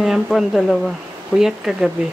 Ayan po ang dalawa. Puyat kagabi.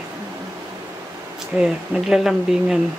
Kaya naglalambingan.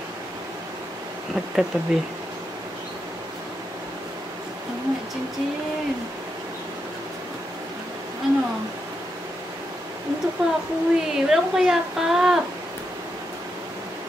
Nagkatabi. Ano, Chinchin? Ano? Ito pa ako eh. Wala akong kayakap.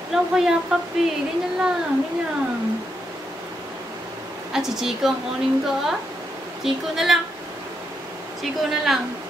Wala akong kayakap eh. Ganyan lang. Ganyan. Ah, si Chico ang kunin ko ah. Chico na lang. Chico na lang.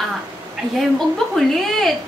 Ah, ayay, huwag ba kulit?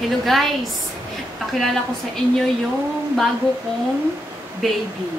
Hello guys! Pakilala ko sa inyo yung bago kong baby.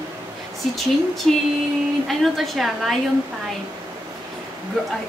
Si Chin Chin. Ano to siya? Lion type. Girl. Ay,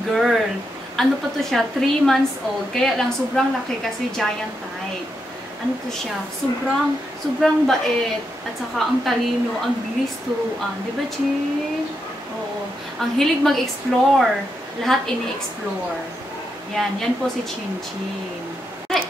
girl. Ano pa to siya? 3 months old. Kaya lang sobrang laki kasi giant type ano to siya, sobrang, sobrang bait, at saka ang talino, ang bilis turuan. Di ba, Chin? Ang hilig mag-explore. Lahat ini-explore. Yan, yan po si Chin Chin. Ay!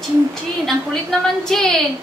Chin Chin! Ang kulit naman, Chin!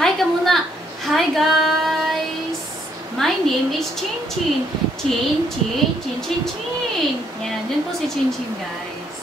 Hi ka muna! Hi, guys! My name is Chin Chin. Chin Chin, Chin Chin Chin. Yan, yan po si Chin Chin, guys.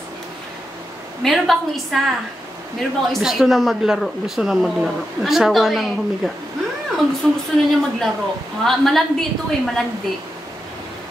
Meron pa akong isa. Meron pa akong isang Gusto na maglaro. Gusto na maglaro. Ano Nagsawa to ng eh? humiga. Hmm, gusto, gusto na niya maglaro. Ma malandi ito eh, malandi.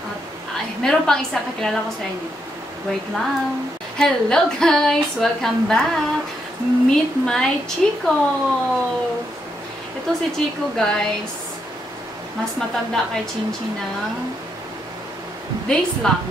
At, ay, meron pang isa, pakilala ko sa inyo. Wait lang. Hello guys! Welcome back! Meet my Chico! Ito si Chico guys. Mas matanda kay Chinchin ng days lang.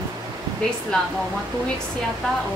Days lang. O, mga 2 weeks yata. O.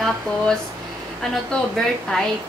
Tapos, ano to, bear type.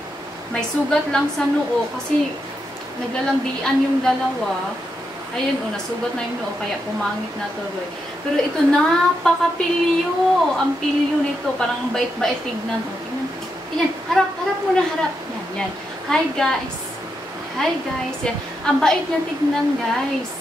May sugat lang sa noo kasi naglalandian yung dalawa. Ayun, oh, nasugat na yung noo, kaya pumangit na tuloy. Pero ito, napakapilyo. Ang pilyo nito, parang bait-bait tignan. Oh, tingnan. Yan, harap, harap muna, harap. Yan, yan. Hi, guys. Hi, guys. Yan. Ang bait niya tignan, guys.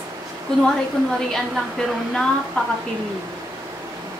Kunwari-kunwarian lang, pero napakapilyo.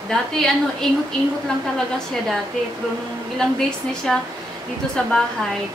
Dati, ano, ingot-ingot lang talaga siya dati. Pero nung ilang days na siya dito sa bahay,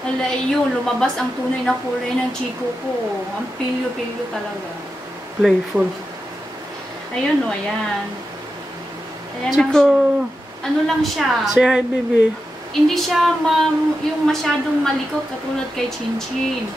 hala, yun, lumabas ang tunay na kulay ng chiko ko. Ang pilyo-pilyo talaga. Playful. Ayun, o, ayan. Ayan lang Chico, siya. Ano lang siya. say hi, baby. Hindi siya ma- yung masyadong malikot katulad kay Chinchin.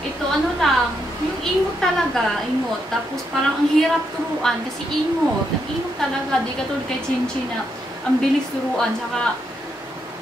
Ito, ano lang, yung ingot talaga, ingot. Tapos parang ang hirap turuan kasi ingot. Ang ingot talaga, di katulad kay Chinchin na ang bilis turuan. Tsaka,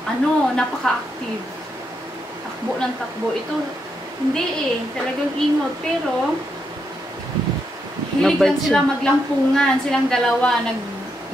ano, napaka-active. Takbo ng takbo. Ito, hindi eh. Talagang ingot. Pero, hilig lang sila maglampungan. Silang dalawa, nag,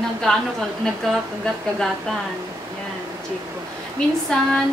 nagkaano, nagkakagat-kagatan. Yan, Chico. Minsan,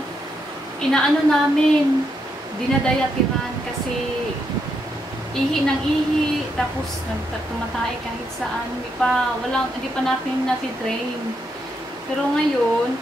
inaano namin, dinadayatiran kasi ihi ng ihi, tapos nagtumatay kahit saan, hindi pa, walang, hindi pa natin nati-train. Pero ngayon,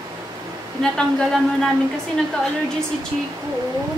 tinatanggalan mo namin kasi nagka-allergy si Chico, oh.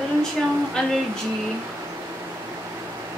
Meron siyang allergy.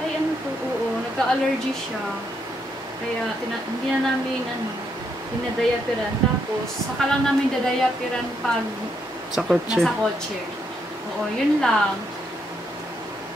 Ay, ano to? Oo, nagka-allergy siya. Kaya, hindi na namin, ano, dinadayapiran. Tapos, saka lang namin dadayapiran pag Sa kotse. nasa kotse. Oo, yun lang.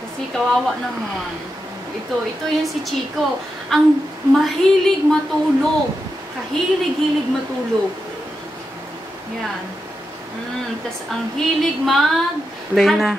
Kasi kawawa naman. Ito, ito yan si Chico. Ang mahilig matulog. Kahilig-hilig matulog. Yan. Mm, tas ang hilig mag... Play na.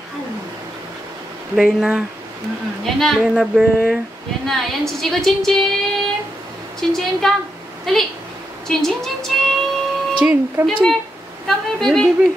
Play na. Mm-mm, yan na. Play na, be. Yan na. Yan si Chico. Chin Chin! Chin Chin, come. Dali. Chin Chin Chin Chin! Chin, come, Come Chin. here. Come here, Yeah, baby. baby.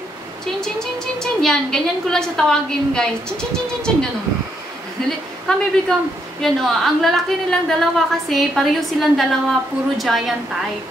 Chin, chin, chin, chin, chin. Yan, ganyan ko lang siya tawagin, guys. Chin, chin, chin, chin, chin. Ganun. Dali. Come, baby, come. Yan, o. Ang lalaki nilang dalawa kasi, pareho silang dalawa, puro giant type.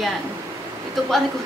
Yan. Ito po, ano ko.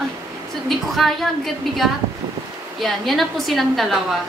Ay, so, di ko kaya. Ang bigat-bigat. Yan, yan na po silang dalawa.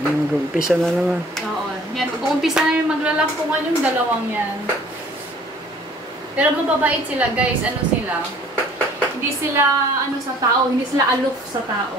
Mag-umpisa na naman. Oo. Yan, mag-uumpisa na yung maglalampungan yung dalawang yan. Pero mababait sila, guys. Ano sila? Hindi sila, ano sa tao, hindi sila aloof sa tao.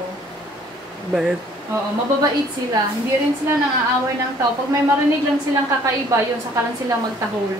Bait. Oo, mababait sila. Hindi rin sila nangaaway ng tao. Pag may marinig lang silang kakaiba, yun, saka lang silang magtahol.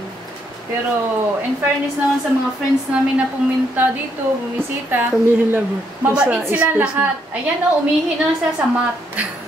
Pero, in fairness naman sa mga friends namin na pumunta dito, bumisita, Kumihilag. mabait Sa sila lahat. Ayan o, umihi na sila sa mat.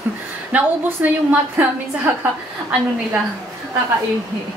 Naubos na yung mat namin sa kaka, ano nila, kakaihi.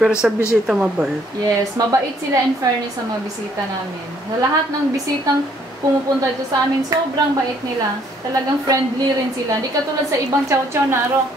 Pero sa bisita mabait. Yes, mabait sila in fairness sa mga bisita namin. Sa lahat ng bisitang pumupunta dito sa amin, sobrang bait nila. Talagang friendly rin sila. Hindi katulad sa ibang chow-chow na aro.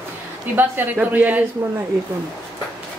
Diba, territorial? Kapianis mo na ikon.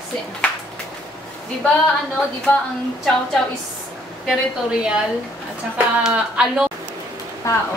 Si, diba, ano, diba ang chow-chow is territorial at saka alo tao.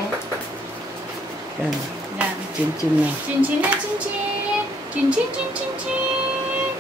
Yan. Yan. Chin-chin na. Chin-chin na chin-chin. Chin-chin, chin-chin, chin.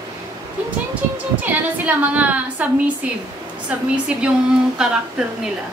Chin-chin, chin-chin, chin. Ano sila, mga submissive. Submissive yung karakter nila.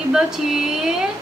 Diba, Chin?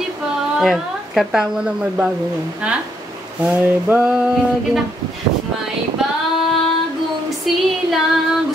Diba? Ayan. Kata mo na may bago yun. Ha? Ay, Hindi bago. May silang.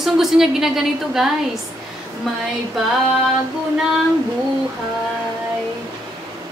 Gustong gusto niya ginaganito, guys. May bago ng buhay.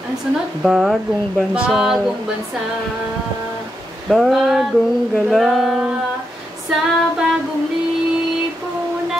Ano sunod? Bagong bansa. Bagong bansa. Bagong galaw. Sa bagong lipunan.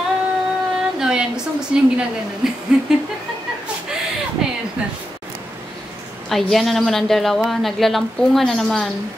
O yan, gustong gusto niyang ginaganon. Ayan na. Ayan na naman ang dalawa. Naglalampungan na naman.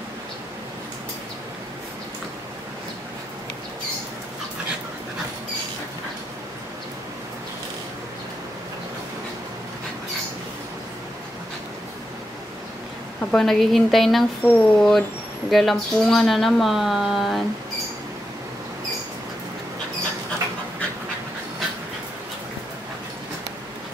Habang naghihintay ng food, galampungan na naman.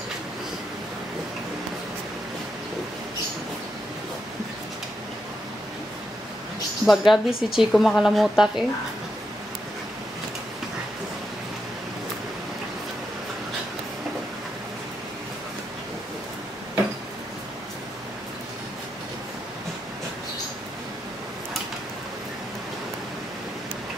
Bagabi si Chico makalamutak eh.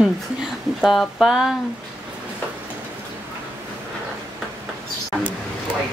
Ang Tapang.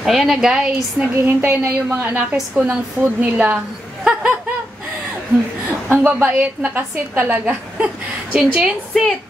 Ayan na guys, naghihintay na yung mga anakis ko ng food nila. Ang babait, nakasit talaga. Chinchin, sit!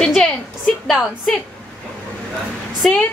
Chinchin, sit down, sit! Sit!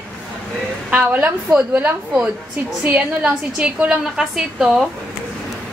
Ah, walang food, walang food. Si, si ano lang, si Chico lang nakasit oh.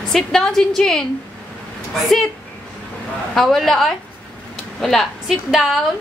Sit down, Chinchin. Sit! Ah, wala ay. Wala. Sit down.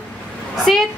Sit!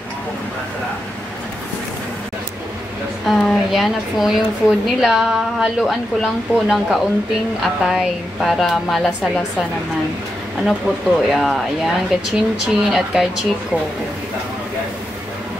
Ah, yan na po yung food nila. Haluan ko lang po ng kaunting atay para malasa-lasa naman. Ano po to? Yeah, yan, kay Chinchin at kay Chico.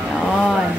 Yan.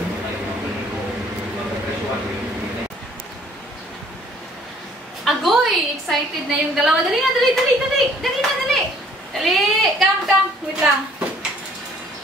Agoy! Excited na yung dalawa. Dali na, dali, dali, dali! Dali na, dali! Dali! Come, come! Wait lang.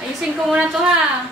Ayusin ko muna to ha.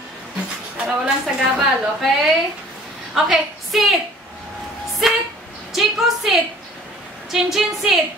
Para walang sagabal, okay? Okay, sit. Sit. Chico, sit. Chinchin, sit.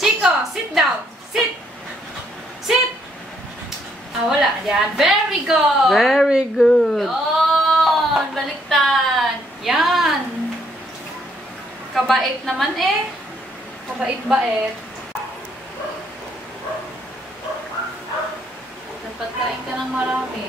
Chico, sit down. Sit. Sit. Ah, wala. Yan. Very good. Very good. Yun. Baliktad. Yan. Kabait naman eh. Kabait-bait. Dapat kain ka ng marami.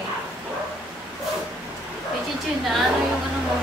Eh, Chinchin, na ano yung ano mo?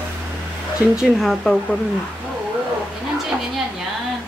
Hataw pa rin. Oo, ganyan, Chin, ganyan, yan.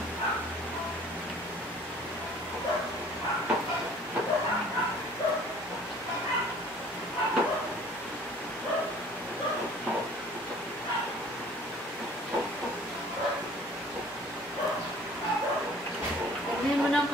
Mo ng.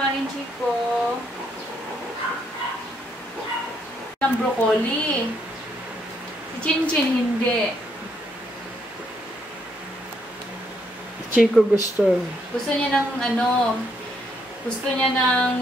Ang broccoli. Chico gusto. Gusto niya ng ano, gusto niya ng,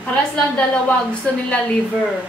paras lang dalawa, gusto nila liver.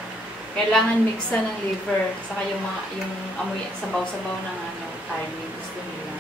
Kailangan mixa ng liver, saka yung mga, yung amoy, sabaw-sabaw ng ano, carne, gusto nila.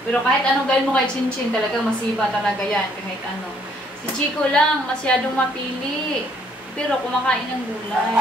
Pero kahit anong gawin mo kay Chinchin, talagang masiba talaga yan, kahit ano. Si Chico lang, masyadong mapili. Pero kumakain ng gulay.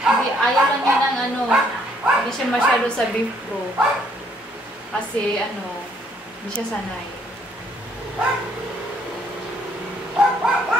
Hindi, ayaw lang niya ng ano, hindi siya masyado sa beef bro. Kasi ano, hindi siya sanay.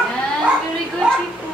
Yan, very good, Chico.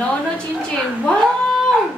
No, no, Chinchin. Wow!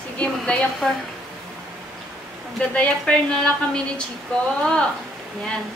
Sige, mag-diaper. Magda-diaper na lang kami ni Chico. Yan.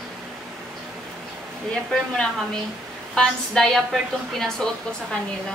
Diaper muna kami. Pants diaper tong pinasuot ko sa kanila.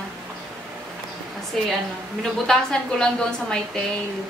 Kasi ano, binubutasan ko lang doon sa my tail.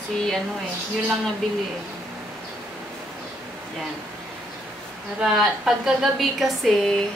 Kasi ano eh, yun lang nabili eh. Yan. Para pagkagabi kasi,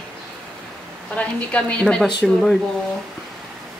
para hindi kami Labas yung bird. madisturbo,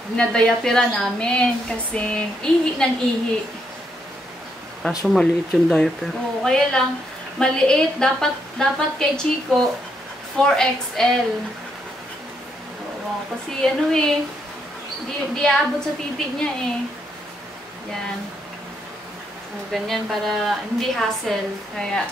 dinadayapira namin kasi ihi ng ihi. Kaso maliit yung diaper. Oo, kaya lang, maliit. Dapat, dapat kay Chico, 4XL. Oo, kasi ano eh, di, di aabot sa titi niya eh. Yan. So, ganyan para hindi hassle. Kaya,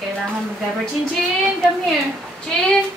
kailangan mag-diaper. Chin, Chin! Come here! Chin!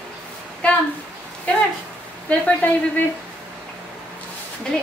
Come! Come here! Diaper tayo, bebe. Dali.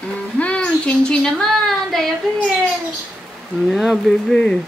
Mhm, Chin, Chin naman! Diaper! Yeah, baby.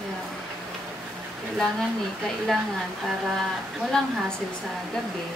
Yeah. Kailangan eh, kailangan para walang hassle sa gabi.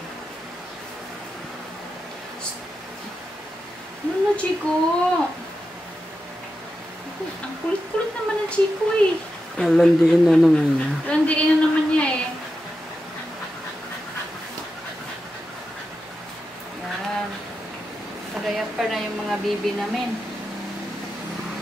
Ano na, Chico? Ako, Ang kulit-kulit naman ng Chico eh. Alandiin na naman niya. Landiin na naman niya eh. Yan. Kagaya pa na yung mga bibi namin.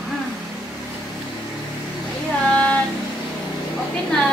Hmm. Ayan. Okay na.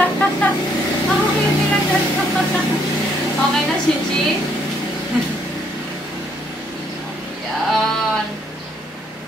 okay, okay lang na. okay na, Shichi? Yan.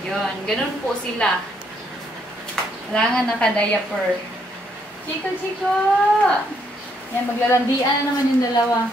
Yan. Ganun po sila. Kailangan naka-diaper. Chico, Chico! Yan, maglalandian na naman yung dalawa.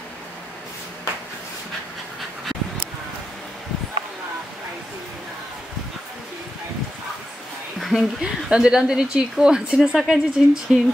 Landi-landi ni Chico. Sinasakyan si Chinchin.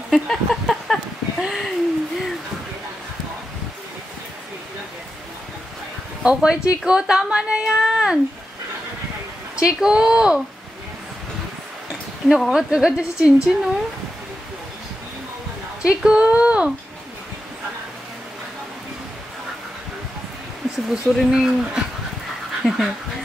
okay, Chico. Tama na yan. Chico! Kinakagat-kagat niya si Chinchin, oh. Chico! Gusto-gusto rin na yung...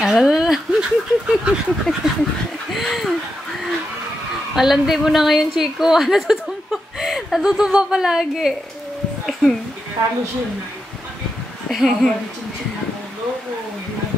Alala. Alandi mo na ngayon, Chico. Natutumba. Natutumba palagi. Halos yun.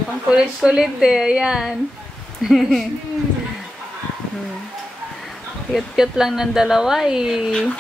Ang kulit-kulit eh. Ayan. Cute-cute lang ng dalawa eh.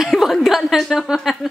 Ay, bangga na naman.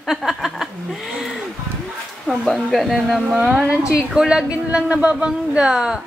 Mabangga na naman. Ang Chico, lagi na lang nababangga.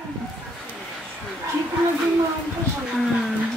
Chico na din mahampas. Hmm.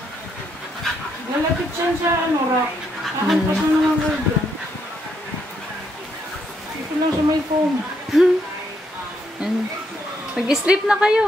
Lalapit siya sa ano, rock. Ahampas na naman kayo dyan. Chico lang sa may foam. Yan. Mag-sleep na kayo.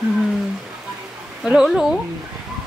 Mhm. Wala, wala, oh.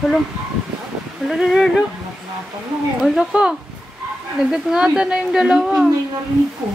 Wala. Wala, wala, wala. Wala ka. Nagat-ngata na yung dalawa. Ipin na yung ko.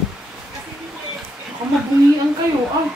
Baka mabungian kayo, ah.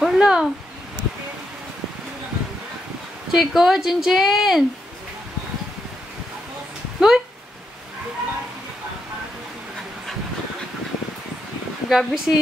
Wala. Chico, Chinchin. Uy! Grabe si,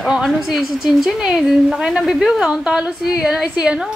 oh, ano si, si Chinchin eh. Laki ng bibig. Ang talo si, ano, si, ano,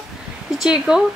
si Chico.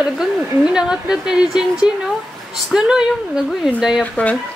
Talagang inangat-ngat niya si Chinchin, oh. Shh, ano yung, ano yung diaper.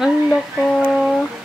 Ang loko.